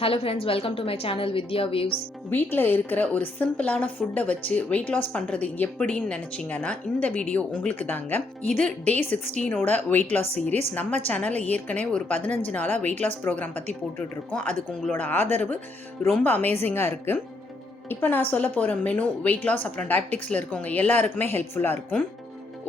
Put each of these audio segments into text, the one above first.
Hello friends welcome to my channel Vidya views வீட்டில் இருக்கிற ஒரு சிம்பிளான ஃபுட்டை வச்சு வெயிட் லாஸ் பண்ணுறது எப்படின்னு நினச்சிங்கன்னா இந்த வீடியோ உங்களுக்கு தாங்க. இது டே சிக்ஸ்டீனோட வெயிட் லாஸ் சீரீஸ் நம்ம சேனலில் ஏற்கனவே ஒரு பதினஞ்சு நாளாக வெயிட் லாஸ் ப்ரோக்ராம் பற்றி போட்டுட்ருக்கோம். அதுக்கு உங்களோட ஆதரவு ரொம்ப அமேசிங்காக இருக்குது இப்போ நான் சொல்ல போகிற மெனு வெயிட் லாஸ் அப்புறம் டயபெட்டிக்ஸில் இருக்கவங்க எல்லாருக்குமே ஹெல்ப்ஃபுல்லாக இருக்கும்.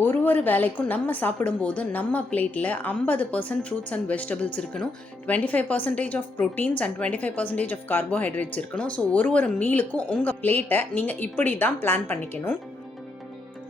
ஒரு ஒரு வேலைக்கும் நம்ம சாப்பிடும்போது நம்ம பிளேட்டில் ஐம்பது பர்சன்ட் ஃப்ரூட்ஸ் அண்ட் வெஜிடபிள்ஸ் இருக்கணும் twenty five percentage of proteins and twenty five percentage of carbohydrates இருக்கணும். ஸோ ஒரு ஒரு மீலுக்கும் உங்கள் பிளேட்டை நீங்கள் இப்படி தான் பிளான் பண்ணிக்கணும்.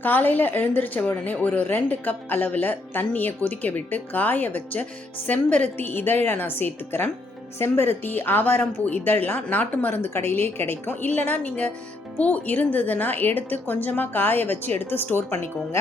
காலையில் எழுந்திரிச்ச உடனே ஒரு ரெண்டு கப் அளவில் தண்ணியை கொதிக்க விட்டு காய வச்ச செம்பருத்தி இதழை நான் சேர்த்துக்கிறேன். செம்பருத்தி ஆவாரம் பூ இதழ்லாம் நாட்டு மருந்து கடையிலேயே கிடைக்கும். இல்லைனா நீங்கள் பூ இருந்ததுன்னா எடுத்து கொஞ்சமாக காய வச்சு எடுத்து ஸ்டோர் பண்ணிக்கோங்க.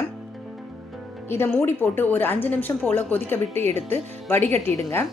இதை மூடி போட்டு ஒரு அஞ்சு நிமிஷம் போல கொதிக்க விட்டு எடுத்து வடிகட்டிடுங்க.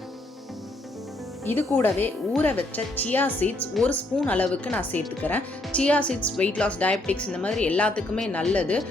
இது கூடவே ஊற வச்ச சியா சீட்ஸ் ஒரு ஸ்பூன் அளவுக்கு நான் சேர்த்துக்கிறேன். Chia seeds weight loss diabetics இந்த மாதிரி எல்லாத்துக்குமே நல்லது.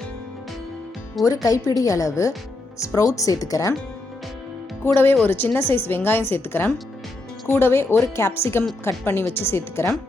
ஒரு கைப்பிடி அளவு ஸ்ப்ரவுட் சேர்த்துக்கிறேன். கூடவே ஒரு சின்ன சைஸ் வெங்காயம் சேர்த்துக்கிறேன். கூடவே ஒரு கேப்சிகம் கட் பண்ணி வச்சு சேர்த்துக்கிறேன்.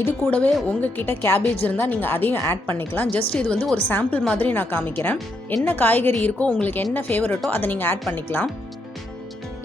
இது கூடவே உங்ககிட்ட கேபேஜ் இருந்தால் நீங்கள் அதையும் ஆட் பண்ணிக்கலாம். ஜஸ்ட் இது வந்து ஒரு சாம்பிள் மாதிரி நான் காமிக்கிறேன். என்ன காய்கறி இருக்கோ உங்களுக்கு என்ன ஃபேவரட்டோ அதை நீங்கள் ஆட் பண்ணிக்கலாம்.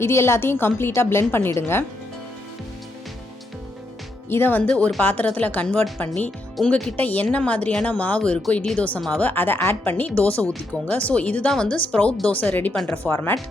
இது எல்லாத்தையும் கம்ப்ளீட்டாக பிளெண்ட் பண்ணிடுங்க. இதை வந்து ஒரு பாத்திரத்தில் கன்வெர்ட் பண்ணி உங்ககிட்ட என்ன மாதிரியான மாவு இருக்கோ இட்லி தோசை மாவு அதை ஆட் பண்ணி தோசை ஊற்றிக்கோங்க ஸோ இதுதான் வந்து ஸ்ப்ரவுட் தோசை ரெடி பண்ணுற ஃபார்மேட்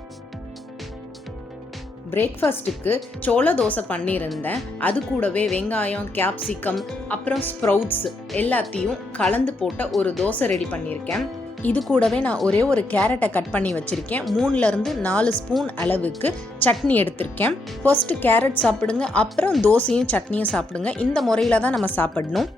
பிரேக்ஃபாஸ்ட்டுக்கு சோள தோசை பண்ணியிருந்தேன். அது கூடவே வெங்காயம் கேப்சிகம் அப்புறம் ஸ்ப்ரவுட்ஸ் எல்லாத்தையும் கலந்து போட்ட ஒரு தோசை ரெடி பண்ணியிருக்கேன். இது கூடவே நான் ஒரே ஒரு கேரட்டை கட் பண்ணி வச்சுருக்கேன். மூணுலேருந்து நாலு ஸ்பூன் அளவுக்கு சட்னி எடுத்திருக்கேன். ஃபர்ஸ்ட்டு கேரட் சாப்பிடுங்க அப்புறம் தோசையும் சட்னியும் சாப்பிடுங்க. இந்த முறையில் தான் நம்ம சாப்பிடணும்.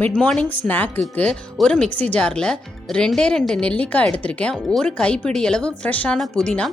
மிட் மார்னிங் ஸ்நாக்குக்கு ஒரு மிக்சி ஜாரில் ரெண்டே ரெண்டு நெல்லிக்காய் எடுத்திருக்கேன். ஒரு கைப்பிடி அளவு ஃப்ரெஷ்ஷான புதினா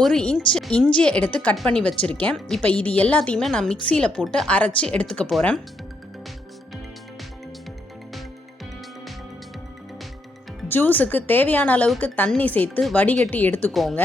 ஒரு இன்ச் இஞ்சியை எடுத்து கட் பண்ணி வச்சுருக்கேன். இப்போ இது எல்லாத்தையுமே நான் மிக்சியில் போட்டு அரைச்சி எடுத்துக்க போகிறேன் ஜூஸுக்கு தேவையான அளவுக்கு தண்ணி சேர்த்து வடிகட்டி எடுத்துக்கோங்க.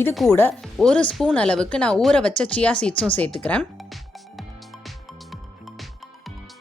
இது கூட ஒரு ஸ்பூன் அளவுக்கு நான் ஊற வச்ச சியா சீட்ஸும் சேர்த்துக்கிறேன்.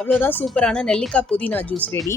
அவ்வளோதான் சூப்பரான நெல்லிக்காய் புதினா ஜூஸ் ரெடி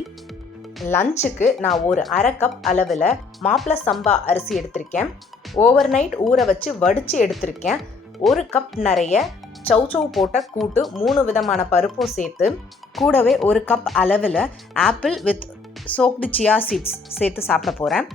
லஞ்சுக்கு நான் ஒரு அரை கப் அளவில் மாப்பிள சம்பா அரிசி எடுத்திருக்கேன். ஓவர் நைட் ஊற வச்சு வடித்து எடுத்திருக்கேன். ஒரு கப் நிறைய சௌச்சௌ போட்ட கூட்டு மூணு விதமான பருப்பும் சேர்த்து கூடவே ஒரு கப் அளவில் apple with soaked chia seeds சேர்த்து சாப்பிட போகிறேன்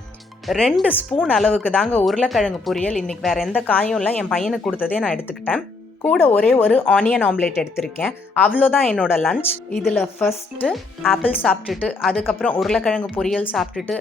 ரெண்டு ஸ்பூன் அளவுக்கு தாங்க உருளைக்கிழங்கு பொரியல். இன்றைக்கி வேறு எந்த காயும் இல்லை. என் பையனுக்கு கொடுத்ததே நான் எடுத்துக்கிட்டேன். கூட ஒரே ஒரு ஆனியன் ஆம்லேட் எடுத்திருக்கேன். அவ்வளோதான் என்னோட லஞ்ச் இதில் ஃபஸ்ட்டு ஆப்பிள் சாப்பிட்டுட்டு அதுக்கப்புறம் உருளைக்கிழங்கு பொரியல் சாப்பிட்டுட்டு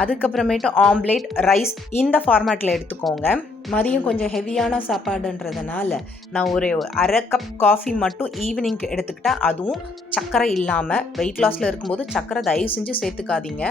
அதுக்கப்புறமேட்டு ஆம்லேட் ரைஸ் இந்த ஃபார்மேட்டில் எடுத்துக்கோங்க. மதியம் கொஞ்சம் ஹெவியான சாப்பாடுன்றதுனால நான் ஒரு அரை கப் காஃபி மட்டும் ஈவினிங்க்கு எடுத்துக்கிட்டேன் அதுவும் சர்க்கரை இல்லாமல் வெயிட் லாஸில் இருக்கும்போது சர்க்கரை தயவு செஞ்சு சேர்த்துக்காதீங்க.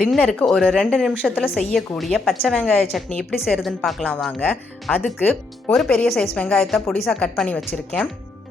டின்னருக்கு ஒரு ரெண்டு நிமிஷத்தில் செய்யக்கூடிய பச்சை வெங்காய சட்னி எப்படி செய்கிறதுன்னு பார்க்கலாம் வாங்க. அதுக்கு ஒரு பெரிய சைஸ் வெங்காயத்தை பொடிசாக கட் பண்ணி வச்சுருக்கேன்.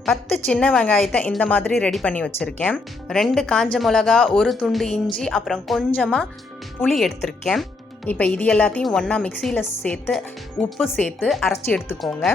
பத்து சின்ன வெங்காயத்தை இந்த மாதிரி ரெடி பண்ணி வச்சுருக்கேன். ரெண்டு காஞ்ச மிளகா ஒரு துண்டு இஞ்சி அப்புறம் கொஞ்சமாக புளி எடுத்திருக்கேன். இப்போ இது எல்லாத்தையும் ஒன்றா மிக்சியில் சேர்த்து உப்பு சேர்த்து அரைச்சி எடுத்துக்கோங்க.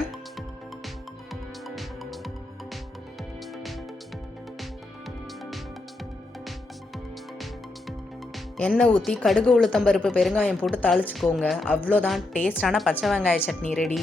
எண்ணெய் ஊற்றி கடுகு உளுத்தம்பருப்பு பெருங்காயம் போட்டு தாளிச்சுக்கோங்க. அவ்வளோதான். டேஸ்டான பச்சை வெங்காய சட்னி ரெடி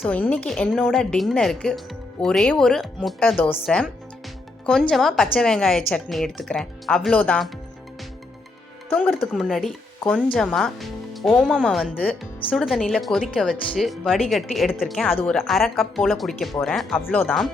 ஸோ இன்றைக்கி என்னோட டின்னருக்கு ஒரே ஒரு முட்டை தோசை. கொஞ்சமாக பச்சை வெங்காய சட்னி எடுத்துக்கிறேன். அவ்வளோதான். தூங்குறதுக்கு முன்னாடி கொஞ்சமாக ஓமமாக வந்து சுடுதண்ணியில் கொதிக்க வச்சு வடிகட்டி எடுத்திருக்கேன். அது ஒரு அரை கப் போல் குடிக்க போகிறேன் அவ்வளோதான்.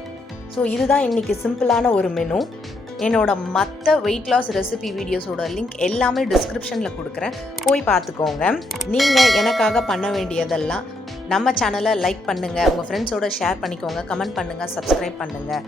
ஸோ இதுதான் இன்றைக்கி சிம்பிளான ஒரு மெனு என்னோட மற்ற வெயிட் லாஸ் ரெசிபி வீடியோஸோட லிங்க் எல்லாமே டிஸ்கிரிப்ஷனில் கொடுக்குறேன். போய் பார்த்துக்கோங்க. நீங்கள் எனக்காக பண்ண வேண்டியதெல்லாம் நம்ம சேனலை லைக் பண்ணுங்கள் உங்கள் ஃப்ரெண்ட்ஸோட ஷேர் பண்ணிக்கோங்க. கமெண்ட் பண்ணுங்கள் சப்ஸ்கிரைப் பண்ணுங்கள்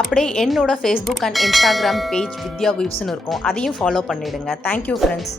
அப்படியே என்னோட Facebook and Instagram page Vidya வியூஸ்னு இருக்கும். அதையும் ஃபாலோ பண்ணிவிடுங்க தேங்க்யூ ஃப்ரெண்ட்ஸ்